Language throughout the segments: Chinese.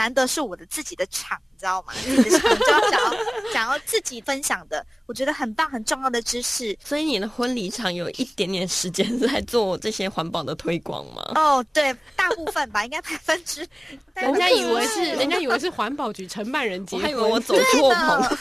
难得是我的自己的场，你知道吗？自己的场就要想要想要自己分享的，我觉得很棒很重要的知识。所以你的婚礼场有一点点时间是在做这些环保的推广吗？哦，对，大部分吧，应该百分之。人家以为是人家以为是环保局承办人结婚，我还以为我走错棚。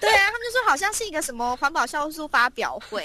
对啊，他们就说好像是一个什么环保酵素发表会。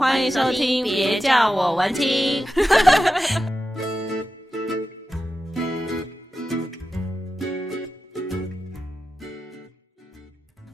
欢迎收听，别叫我文青。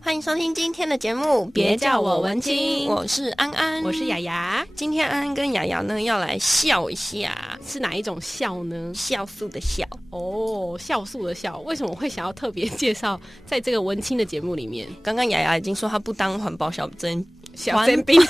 欢迎收听今天的节目，别叫我文青。我是安安，我是雅雅。今天安安跟雅雅呢要来笑一下，是哪一种笑呢？酵素的笑哦，酵素的笑。为什么我会想要特别介绍 在这个文青的节目里面？刚刚雅雅已经说她不当环保小真小真兵。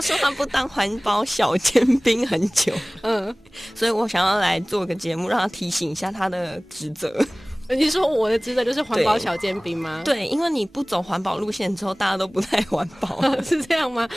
他说他不当环保小尖兵很久，嗯，所以我想要来做个节目，让他提醒一下他的职责。你说我的职责就是环保小尖兵吗？对，因为你不走环保路线之后，大家都不太环保，是这样吗？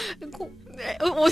我我，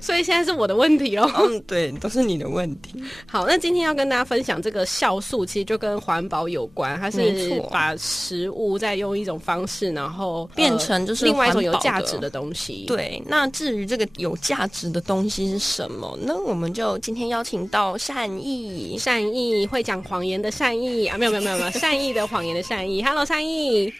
所以现在是我的问题哦。嗯，对，都是你的问题。好，那今天要跟大家分享这个酵素，其实就跟环保有关，它是把食物再用一种方式，然后变成就是另外一种有价值的东西。对，那至于这个有价值的东西是什么？那我们就今天邀请到善意，善意会讲谎言的善意啊，没有没有没有没有，善意的谎言的善意。Hello，善意。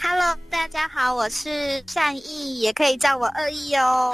Hello，大家好，我是善意，也可以叫我恶意哦。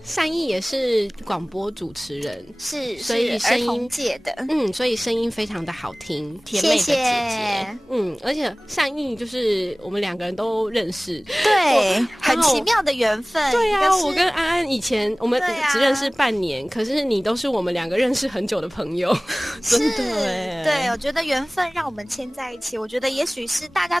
善意也是广播主持人，是，所以声音界的，嗯，所以声音非常的好听，甜美的姐姐，谢谢嗯，而且善意就是我们两个人都认识，对，很奇妙的缘分，对呀、啊，我跟安安以前我们只认识半年，啊、可是你都是我们两个认识很久的朋友，真的，对，我觉得缘分让我们牵在一起，我觉得也许是大家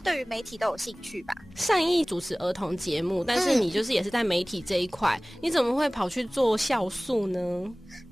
对于媒体都有兴趣吧。善意主持儿童节目，但是你就是也是在媒体这一块，嗯、你怎么会跑去做酵素呢？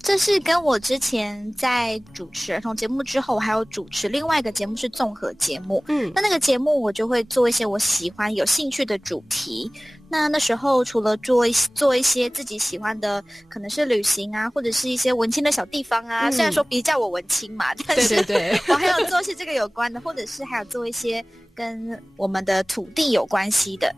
这是跟我之前在主持儿童节目之后，我还有主持另外一个节目是综合节目。嗯，那那个节目我就会做一些我喜欢、有兴趣的主题。那那时候除了做一做一些自己喜欢的，可能是旅行啊，或者是一些文青的小地方啊。嗯、虽然说别叫我文青嘛，但是对，我还有做一些这个有关的，或者是还有做一些。跟我们的土地有关系的，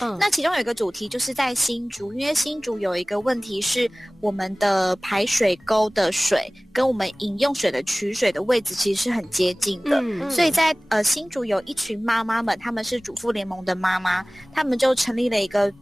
嗯，那其中有一个主题就是在新竹，因为新竹有一个问题是我们的排水沟的水跟我们饮用水的取水的位置其实是很接近的，嗯，所以在呃新竹有一群妈妈们，他们是主妇联盟的妈妈，他们就成立了一个。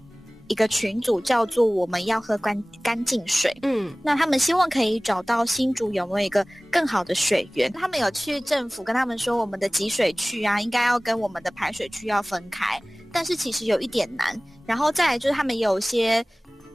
一个群组叫做“我们要喝干干净水”，嗯，那他们希望可以找到新竹有没有一个更好的水源。他们有去政府跟他们说，我们的集水区啊，应该要跟我们的排水区要分开，但是其实有一点难。然后再来就是他们有些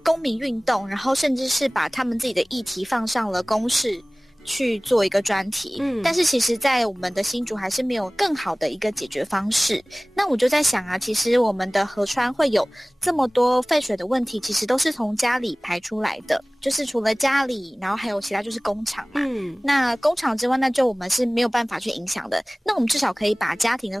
公民运动，然后甚至是把他们自己的议题放上了公视。去做一个专题，嗯，但是其实，在我们的新竹还是没有更好的一个解决方式。那我就在想啊，其实我们的河川会有这么多废水的问题，其实都是从家里排出来的，就是除了家里，然后还有其他就是工厂嘛。嗯，那工厂之外，那就我们是没有办法去影响的。那我们至少可以把家庭的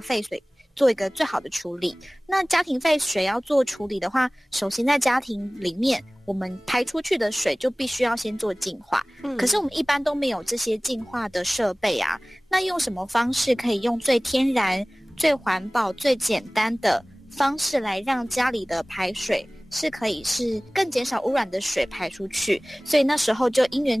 废水做一个最好的处理。那家庭废水要做处理的话，首先在家庭里面。我们排出去的水就必须要先做净化，嗯，可是我们一般都没有这些净化的设备啊。那用什么方式可以用最天然、最环保、最简单的方式来让家里的排水？是可以是更减少污染的水排出去，所以那时候就因缘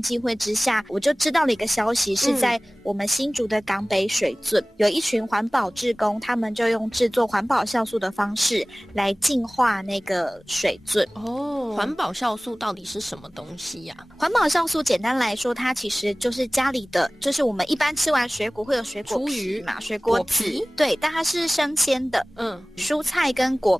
际会之下，我就知道了一个消息，是在我们新竹的港北水圳，嗯、有一群环保志工，他们就用制作环保酵素的方式来净化那个水圳。哦，环保酵素到底是什么东西呀？啊？环保酵素简单来说，它其实就是家里的，就是我们一般吃完水果会有水果皮嘛，水果皮，对，但它是生鲜的，嗯，蔬菜跟果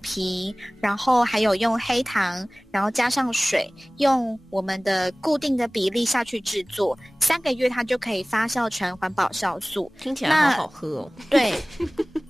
皮，然后还有用。黑糖，然后加上水，用我们的固定的比例下去制作，三个月它就可以发酵成环保酵素。听起来好好喝哦。对，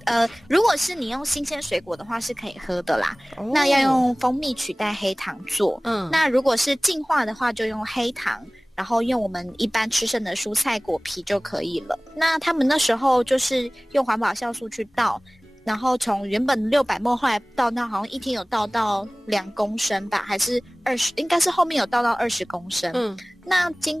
呃，如果是你用新鲜水果的话，是可以喝的啦。哦、那要用蜂蜜取代黑糖做。嗯，那如果是净化的话，就用黑糖，然后用我们一般吃剩的蔬菜果皮就可以了。那他们那时候就是用环保酵素去倒。然后从原本六百 ml 后来倒到好像一天有倒到两公升吧，还是二十？应该是后面有倒到二十公升。嗯，那经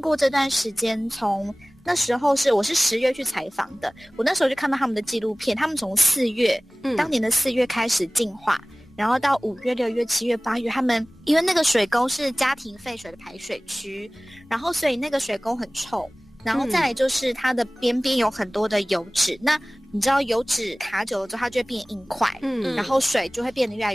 过这段时间，从那时候是我是十月去采访的，我那时候就看到他们的纪录片，他们从四月，嗯，当年的四月开始进化，然后到五月、六月、七月、八月，他们因为那个水沟是家庭废水的排水区，然后所以那个水沟很臭。然后再来就是它的边边有很多的油脂，嗯、那你知道油脂卡久了之后，它就会变硬块，嗯，然后水就会变得越来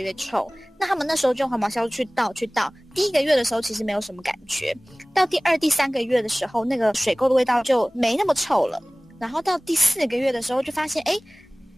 越臭。那他们那时候就用环保酵素去倒去倒，第一个月的时候其实没有什么感觉，到第二、第三个月的时候，那个水垢的味道就没那么臭了。然后到第四个月的时候，就发现哎，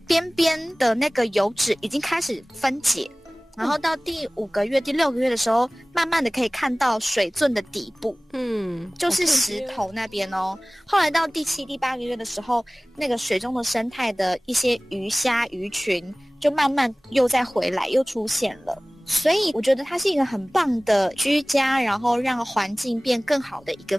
边边的那个油脂已经开始分解。然后到第五个月、第六个月的时候，慢慢的可以看到水圳的底部，嗯，就是石头那边哦。后来到第七、第八个月的时候，那个水中的生态的一些鱼虾鱼群，就慢慢又再回来，又出现了。所以我觉得它是一个很棒的居家，然后让环境变更好的一个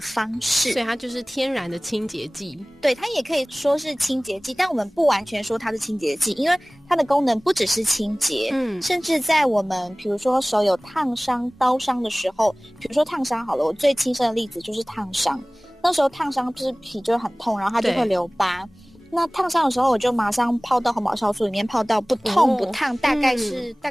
方式。所以它就是天然的清洁剂。对，它也可以说是清洁剂，但我们不完全说它是清洁剂，因为它的功能不只是清洁。嗯，甚至在我们比如说手有烫伤、刀伤的时候，比如说烫伤好了，我最亲身的例子就是烫伤。那时候烫伤就是皮就很痛，然后它就会留疤。那烫伤的时候，我就马上泡到红宝酵素里面，泡到不痛不烫，大概是大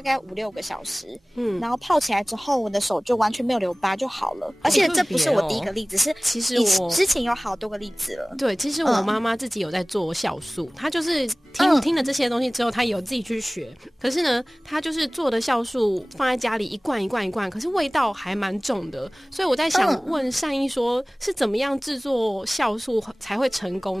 概五六个小时。嗯，然后泡起来之后，我的手就完全没有留疤就好了。而且这不是我第一个例子，是其实我之前有好多个例子了。对，其实我妈妈自己有在做酵素，她就是听听了这些东西之后，她有自己去学。可是呢，她就是做的酵素放在家里一罐一罐一罐，可是味道还蛮重的。所以我在想问善意说，是怎么样制作酵素才会成功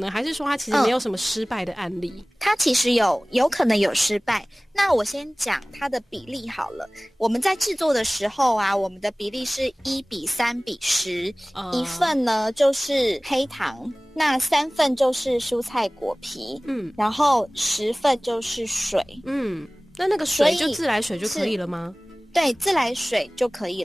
呢？还是说她其实没有？什么失败的案例？它其实有有可能有失败。那我先讲它的比例好了。我们在制作的时候啊，我们的比例是一比三比十，呃，一份呢就是黑糖，那三份就是蔬菜果皮，嗯，然后十份就是水，嗯，那那个水就自来水就可以了吗？对，自来水就可以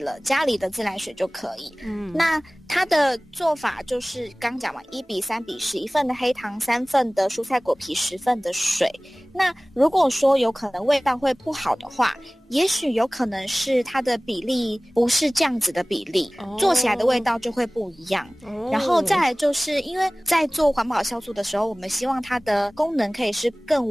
了，家里的自来水就可以。嗯，那它的做法就是刚讲完，一比三比十，一份的黑糖，三份的蔬菜果皮，十份的水。那如果说有可能味道会不好的话，也许有可能是它的比例不是这样子的比例，oh. 做起来的味道就会不一样。Oh. 然后再来就是因为在做环保酵素的时候，我们希望它的功能可以是更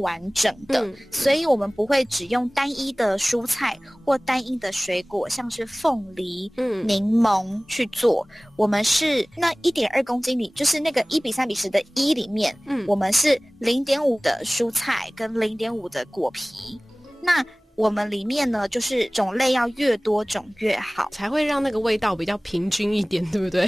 完整的，嗯、所以我们不会只用单一的蔬菜或单一的水果，像是凤梨、嗯、柠檬去做。我们是那一点二公斤里，就是那个一比三比十的一里面，嗯，我们是零点五的蔬菜跟零点五的果皮。那我们里面呢，就是种类要越多种越好，才会让那个味道比较平均一点，对不对？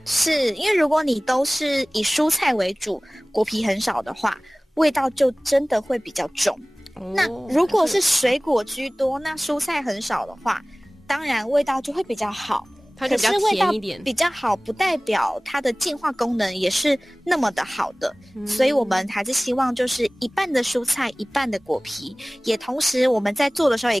是因为如果你都是以蔬菜为主，果皮很少的话，味道就真的会比较重。哦，那如果是水果居多，那蔬菜很少的话，当然味道就会比较好。它就比较甜一点，比较好，不代表它的净化功能也是那么的好的，嗯，所以我们还是希望就是一半的蔬菜，一半的果皮，也同时我们在做的时候也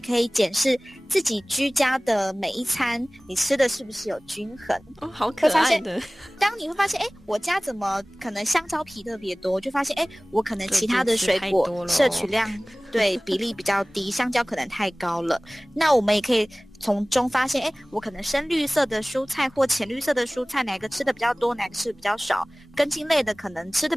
可以检视自己居家的每一餐，你吃的是不是有均衡？哦，好可爱的。当你会发现，哎，我家怎么可能香蕉皮特别多？就发现，哎，我可能其他的水果摄取 量对比例比较低，香蕉可能太高了。那我们也可以。从中发现，哎，我可能深绿色的蔬菜或浅绿色的蔬菜，哪个吃的比较多，哪个吃的比较少？根茎类的可能吃的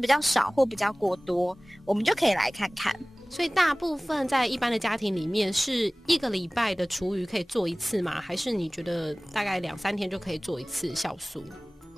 比较少或比较过多，我们就可以来看看。所以大部分在一般的家庭里面，是一个礼拜的厨余可以做一次吗？还是你觉得大概两三天就可以做一次酵素？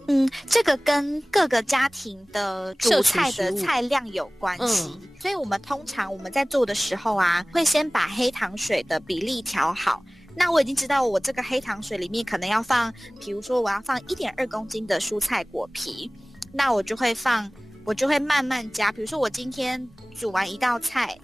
嗯，这个跟各个家庭的煮菜的菜量有关系。嗯，所以我们通常我们在做的时候啊，会先把黑糖水的比例调好。那我已经知道，我这个黑糖水里面可能要放，比如说我要放一点二公斤的蔬菜果皮，那我就会放，我就会慢慢加。比如说我今天煮完一道菜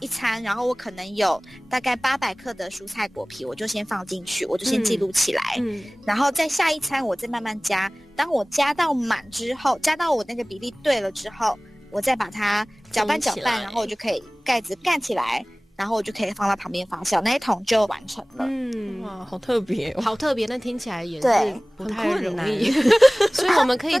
一餐，然后我可能有大概八百克的蔬菜果皮，我就先放进去，我就先记录起来。嗯，嗯，然后在下一餐我再慢慢加。当我加到满之后，加到我那个比例对了之后，我再把它搅拌搅拌，然后我就可以盖子盖起来。然后我就可以放到旁边发酵，那一桶就完成了。嗯，哇，好特别，哦，好特别。那听起来也是不太容易，所以我们可以，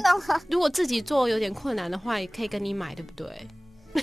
如果自己做有点困难的话，也可以跟你买，对不对？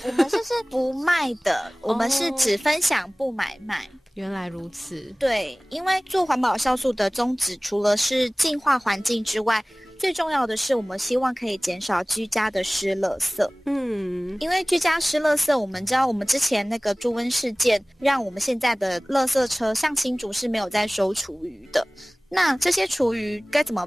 我们就是不卖的，我们是只分享不买卖。原来如此，对，因为做环保酵素的宗旨，除了是净化环境之外，最重要的是我们希望可以减少居家的湿垃圾。嗯，因为居家湿垃圾，我们知道我们之前那个猪瘟事件，让我们现在的垃圾车像新竹是没有在收厨余的。那这些厨余该怎么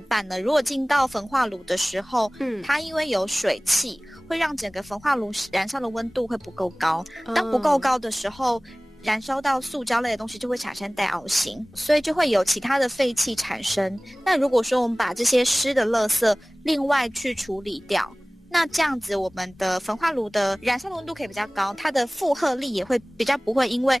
办呢？如果进到焚化炉的时候，嗯，它因为有水汽，会让整个焚化炉燃烧的温度会不够高。当不够高的时候，燃烧到塑胶类的东西就会产生带凹型，所以就会有其他的废气产生。那如果说我们把这些湿的垃圾另外去处理掉，那这样子我们的焚化炉的燃烧的温度可以比较高，它的负荷力也会比较不会因为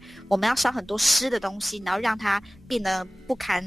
我们要烧很多湿的东西，然后让它变得不堪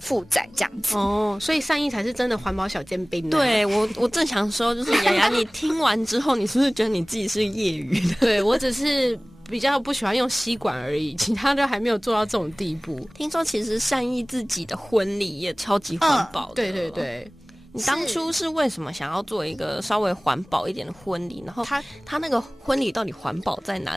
负载这样子。哦，所以善意才是真的环保小尖兵。对我，我正想说，就是雅雅，你听完之后，你是不是觉得你自己是业余的？对我只是。比较不喜欢用吸管而已，其他的还没有做到这种地步。听说其实善意自己的婚礼也超级环保的。对对对，你当初是为什么想要做一个稍微环保一点的婚礼？然后他他那个婚礼到底环保在哪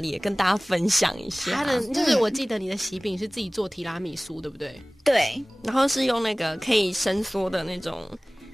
里？也跟大家分享一下。他的就是我记得你的喜饼是自己做提拉米苏，对不对？对，然后是用那个可以伸缩的那种。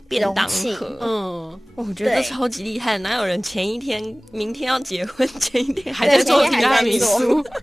便当盒，嗯，我觉得这超级厉害，哪有人前一天、明天要结婚，前一天还在做提拉米苏？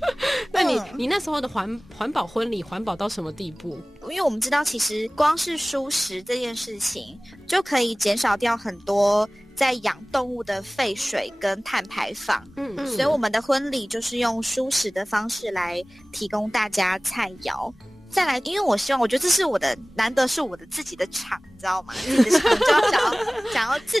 那你你那时候的环环保婚礼环保到什么地步？因为我们知道，其实光是蔬食这件事情就可以减少掉很多在养动物的废水跟碳排放。嗯，所以我们的婚礼就是用蔬食的方式来提供大家菜肴。再来，因为我希望，我觉得这是我的难得，是我的自己的场，你知道吗？自己的场就要想要想要自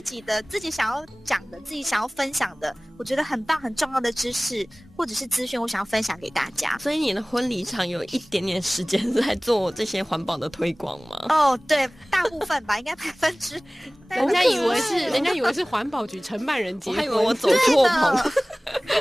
己的自己想要讲的，自己想要分享的，我觉得很棒很重要的知识或者是资讯，我想要分享给大家。所以你的婚礼场有一点点时间是在做这些环保的推广吗？哦，对，大部分吧，应该百分之。人家以为是，人家以为是环保局承办人结婚，我还以为我走错棚。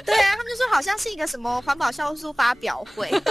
对啊，他们就说好像是一个什么环保酵素发表会。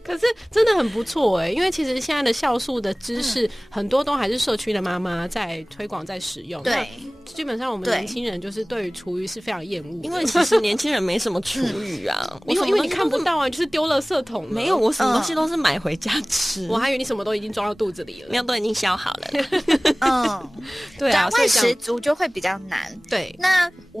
可是真的很不错哎，因为其实现在的酵素的知识很多都还是社区的妈妈在推广在使用。对，基本上我们年轻人就是对于厨余是非常厌恶，因为其实年轻人没什么厨余啊，因为因为你看不到啊，就是丢了色桶。没有，我什么东西都是买回家吃。我还以为你什么都已经装到肚子里了，没有，都已经消好了。嗯，对啊，外食族就会比较难。对，那我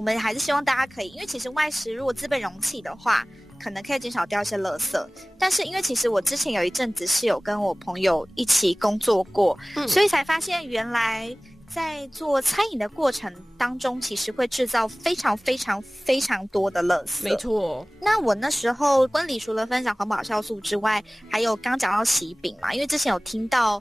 们还是希望大家可以，因为其实外食如果自备容器的话。可能可以减少掉一些垃圾，但是因为其实我之前有一阵子是有跟我朋友一起工作过，嗯，所以才发现原来。在做餐饮的过程当中，其实会制造非常非常非常多的垃圾。没错。那我那时候婚礼除了分享环保酵素之外，还有刚讲到喜饼嘛，因为之前有听到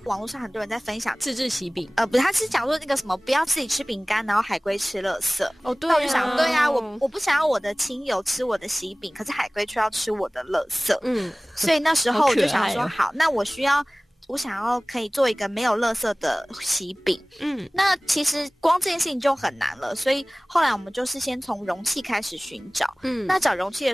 网络上很多人在分享自制喜饼。呃，不是，他是讲说那个什么，不要自己吃饼干，然后海龟吃垃圾。哦，对啊。那我就想，对啊，我我不想要我的亲友吃我的喜饼，可是海龟却要吃我的垃圾。嗯。所以那时候我就想说，好，哦、好，那我需要。我想要可以做一个没有垃圾的喜饼，嗯，那其实光这件事情就很难了，所以后来我们就是先从容器开始寻找，嗯，那找容器的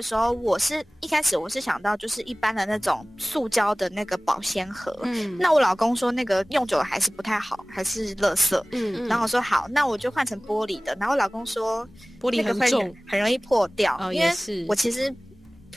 时候，我是一开始我是想到就是一般的那种塑胶的那个保鲜盒，嗯，那我老公说那个用久了还是不太好，还是垃圾，嗯，然后我说好，那我就换成玻璃的，然后我老公说玻璃很重，很容易破掉，哦，因为我其实。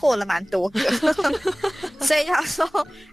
过了蛮多个，所以他说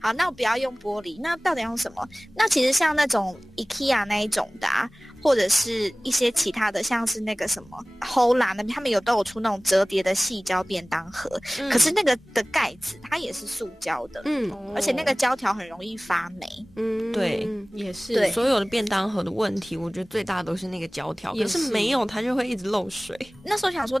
好，那我不要用玻璃，那到底用什么？那其实像那种 IKEA 那一种的，啊，或者是一些其他的，像是那个什么 Hola 那边，他们有都有出那种折叠的细胶便当盒，嗯，可是那个的盖子它也是塑胶的，嗯，而且那个胶条很容易发霉，嗯，对，也是，所有的便当盒的问题，我觉得最大的都是那个胶条，可是没有它就会一直漏水。那时候想说，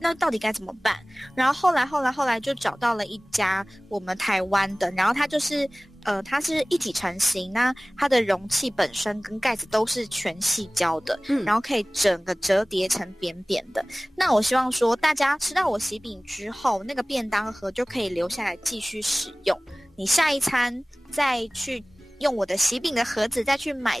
那到底该怎么办？然后后来后来后来就找到了一家我们台湾的，然后它就是。呃，它是一体成型，那它的容器本身跟盖子都是全细胶的，嗯，然后可以整个折叠成扁扁的。那我希望说，大家吃到我喜饼之后，那个便当盒就可以留下来继续使用。你下一餐再去用我的喜饼的盒子再去买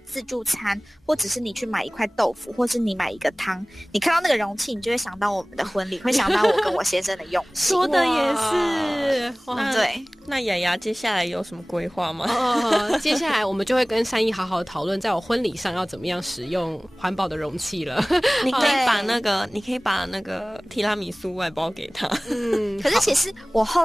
自助餐，或者是你去买一块豆腐，或是你买一个汤，你看到那个容器，你就会想到我们的婚礼，会想到我跟我先生的用心。说的也是，哇对。那雅雅接下来有什么规划吗？哦，接下来我们就会跟善意好好讨论，在我婚礼上要怎么样使用环保的容器了。你可以 把那个，你可以把那个提拉米苏外包给他。嗯，可是其实我后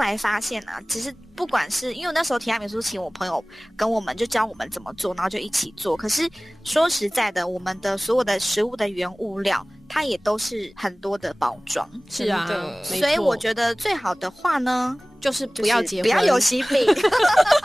来发现啊，其实不管是因为那时候提拉米苏请我朋友跟我们就教我们怎么做，然后就一起做。可是说实在的，我们的所有的食物的原物料，它也都是很多的包装。是啊，所以我觉得最好的话呢。就是不要结婚，不要有喜饼，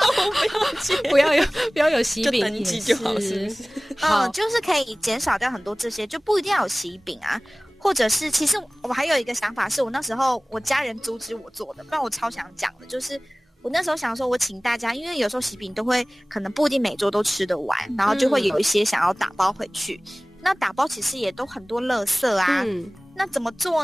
不要有不要有喜饼，登记就好，是不是？嗯，就是可以减少掉很多这些，就不一定要有喜饼啊，或者是，其实我还有一个想法，是我那时候我家人阻止我做的，不然我超想讲的，就是我那时候想说，我请大家，因为有时候喜饼都会可能不一定每桌都吃得完，然后就会有一些想要打包回去，嗯、那打包其实也都很多垃圾啊，嗯、那怎么做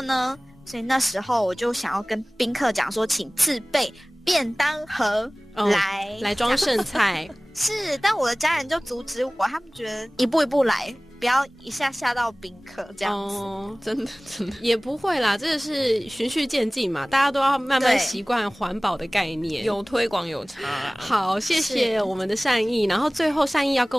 呢？所以那时候我就想要跟宾客讲说，请自备便当盒来、哦、来装剩菜。是，但我的家人就阻止我，他们觉得一步一步来，不要一下吓到宾客这样子。哦，真的真的。也不会啦，这个是循序渐进嘛，大家都要慢慢习惯环保的概念，有推广有差。好，谢谢。我们的善意，然后最后善意要跟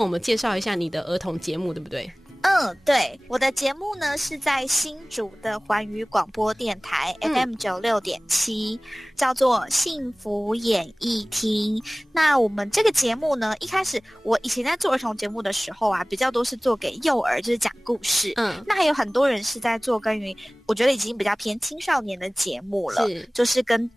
我们介绍一下你的儿童节目，对不对？嗯，对，我的节目呢是在新竹的环宇广播电台 FM 九六点七，叫做幸福演艺厅。那我们这个节目呢，一开始我以前在做儿童节目的时候啊，比较多是做给幼儿，就是讲故事。嗯，那还有很多人是在做关于，我觉得已经比较偏青少年的节目了，是就是跟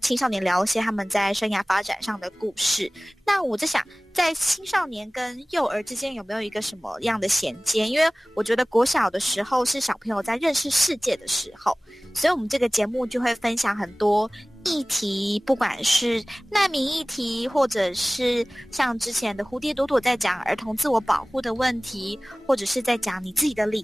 青少年聊一些他们在生涯发展上的故事。那我在想，在青少年跟幼儿之间有没有一个什么样的衔接？因为我觉得国小的时候是小朋友在认识世界的时候，所以我们这个节目就会分享很多议题，不管是难民议题，或者是像之前的蝴蝶朵朵在讲儿童自我保护的问题，或者是在讲你自己的理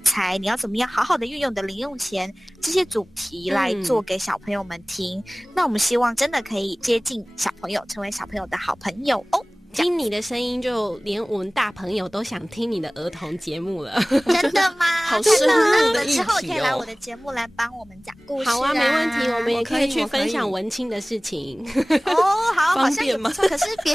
财，你要怎么样好好的运用你的零用钱，这些主题来做给小朋友们听。嗯、那我们希望真的可以接近小朋友，成为小朋友的好朋友哦。听你的声音，就连我们大朋友都想听你的儿童节目了。真的吗？好深入的议题哦。之后可以来我的节目来帮我们讲故事。好啊，没问题，我们也可以去分享文青的事情。哦，好，好像也不错。可是别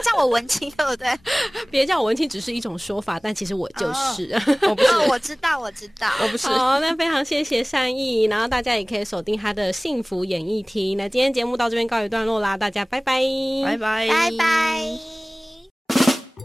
叫我文青，对不对？别叫我文青，只是一种说法，但其实我就是。我不是，我知道，我知道，我不是。好，那非常谢谢善意，然后大家也可以锁定他的幸福演艺厅。那今天节目到这边告一段落啦，大家拜拜，拜拜，拜拜。